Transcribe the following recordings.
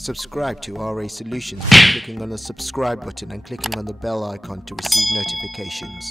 Subscribe to RA Solutions by clicking on the subscribe button and clicking on the bell icon to receive notifications.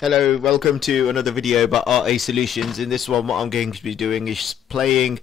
Hello, welcome to another video by RA Solutions. In this one what I'm going to be doing is playing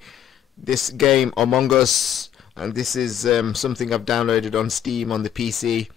this game Among Us and this is um, something I've downloaded on Steam on the PC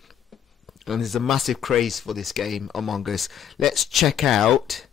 and there's a massive craze for this game Among Us. Let's check out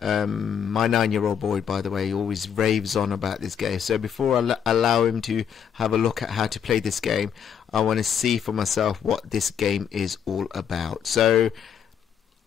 um, my nine-year-old boy, by the way, always raves on about this game. So before I allow him to have a look at how to play this game, I want to see for myself what this game is all about. So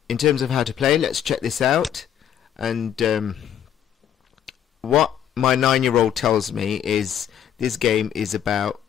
in terms of how to play, let's check this out. And um, what my nine-year-old tells me is this game is about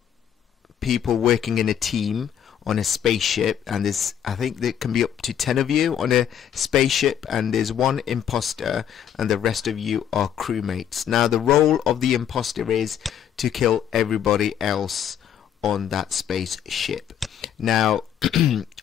people working in a team on a spaceship and there's I think there can be up to 10 of you on a spaceship and there's one imposter and the rest of you are crewmates. Now the role of the imposter is to kill everybody else on that spaceship. Now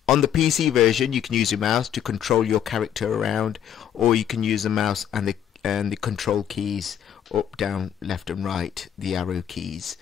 on the PC version you can use your mouse to control your character around or you can use the mouse and the and the control keys up, down, left and right, the arrow keys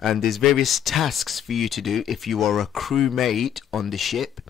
and there's various tasks for you to do if you are a crewmate on the ship.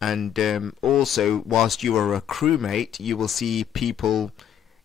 And um, also whilst you are a crewmate you will see people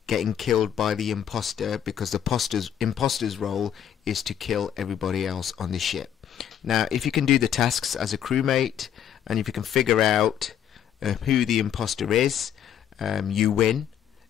getting killed by the imposter because the imposter's, imposter's role is to kill everybody else on the ship. Now if you can do the tasks as a crewmate and if you can figure out uh, who the imposter is um, you win.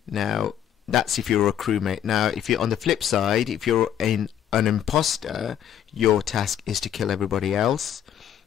Now that's if you're a crewmate. Now if you're on the flip side if you're in an imposter, your task is to kill everybody else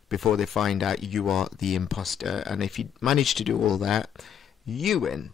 before they find out you are the imposter. And if you manage to do all that, you win.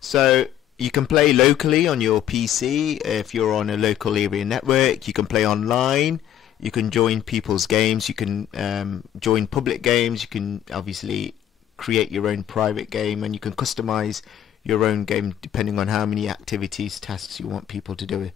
So you can play locally on your PC if you're on a local area network. You can play online. You can join people's games. You can um, join public games. You can obviously create your own private game and you can customize your own game depending on how many activities, tasks you want people to do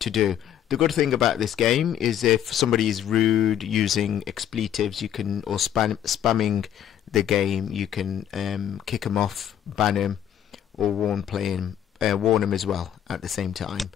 to do. The good thing about this game is if somebody is rude using expletives, you can or spam, spamming the game, you can um, kick them off, ban them, or warn playing uh, warn them as well at the same time.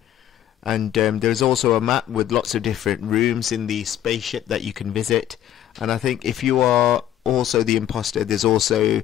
And um, there's also a map with lots of different rooms in the spaceship that you can visit. And I think if you are also the imposter, there's also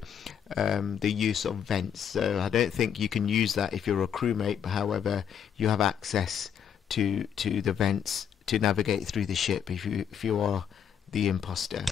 um, the use of vents. So I don't think you can use that if you're a crewmate. But however, you have access to to the vents to navigate through the ship if you if you are the imposter.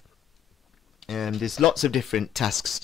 And there's lots of different tasks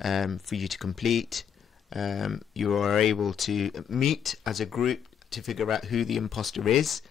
um, for you to complete. Um, you are able to meet as a group to figure out who the imposter is.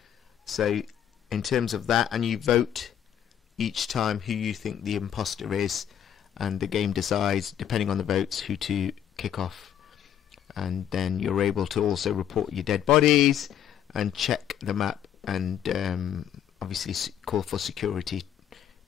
So in terms of that, and you vote each time who you think the imposter is, and the game decides, depending on the votes, who to kick off. And then you're able to also report your dead bodies, and check the map and um, obviously call for security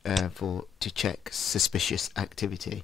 uh, for to check suspicious activity.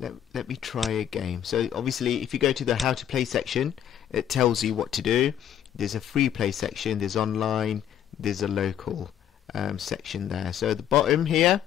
Let, let me try a game. So obviously if you go to the how to play section it tells you what to do. There's a free play section, there's online, there's a local um, section there. So at the bottom here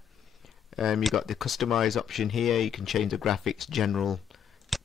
um, you've got the customize option here, you can change the graphics, general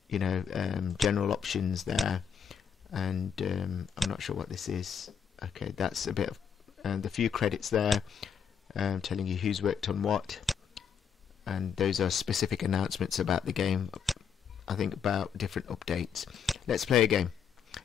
you know, um, general options there and um, I'm not sure what this is. Okay that's a bit of and the few credits there um, telling you who's worked on what. And those are specific announcements about the game I think about different updates. Let's play a game.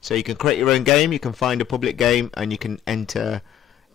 So you can create your own game you can find a public game and you can enter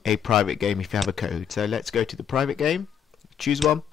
a private game if you have a code. So let's go to the private game. Choose one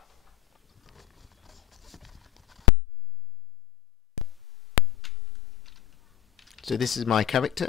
So this is my character.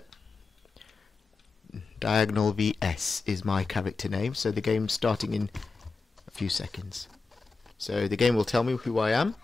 Diagonal VS is my character name. So the game's starting in a few seconds. So the game will tell me who I am.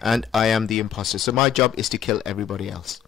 And I am the imposter. So my job is to kill everybody else.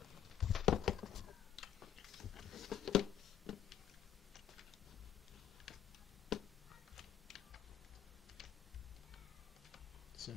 So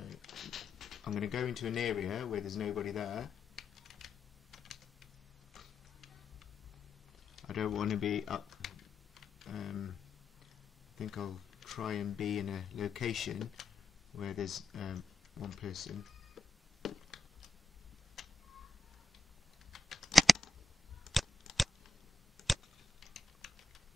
I'm going to go into an area where there's nobody there. I don't want to be up um, I think I'll try and be in a location where there's um, one person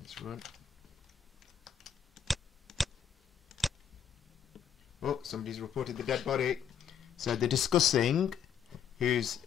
let's Run. Oh, somebody's reported the dead body. So they're discussing who's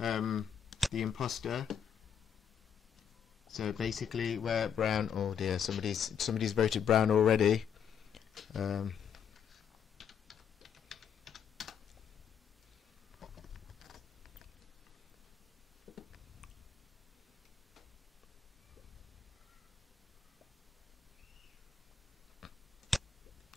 um, the imposter. So basically, where Brown? Oh dear, somebody's somebody's voted Brown already. Um,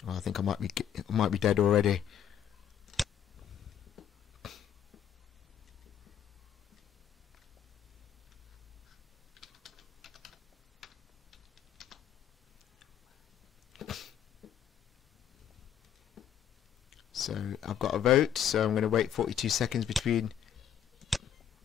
I think I might be I might be dead already. So I've got a vote, so I'm going to wait 42 seconds between.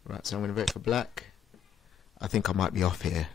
Right, so I'm going to vote for black. I think I might be off here.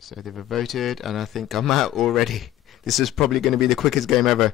So they've voted, and I think I'm out already. This is probably going to be the quickest game ever.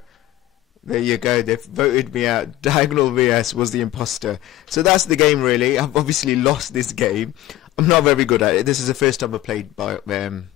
There you go, they've voted me out. Diagonal VS was the imposter. So that's the game really. I've obviously lost this game. I'm not very good at it. This is the first time I've played by um,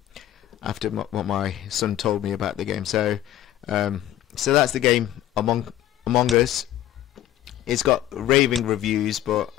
after what my son told me about the game. So, um, so that's the game Among Among Us. It's got raving reviews, but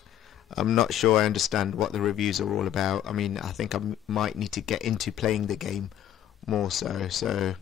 I'm not sure I understand what the reviews are all about. I mean, I think I might need to get into playing the game more so. So,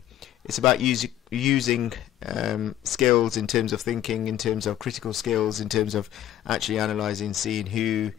it's about using using um, skills in terms of thinking, in terms of critical skills, in terms of actually analysing, seeing who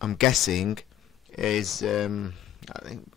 I'm guessing is um, I think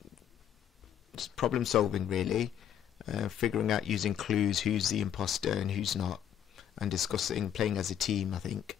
problem solving really, uh, figuring out using clues who's the imposter and who's not, and discussing playing as a team. I think.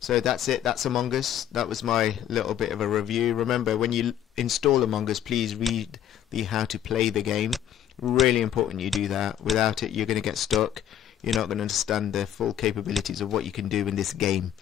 So that's it. That's Among Us. That was my little bit of a review. Remember, when you install Among Us, please read the how to play the game. Really important you do that. Without it, you're going to get stuck. You're not going to understand the full capabilities of what you can do in this game.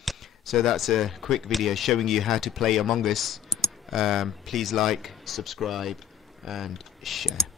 So that's a quick video showing you how to play Among Us. Um, please like, subscribe and share.